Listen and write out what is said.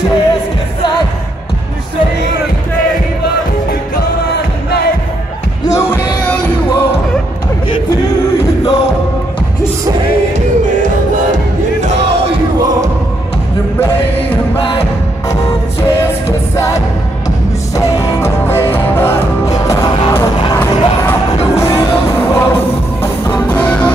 chase, cause I, you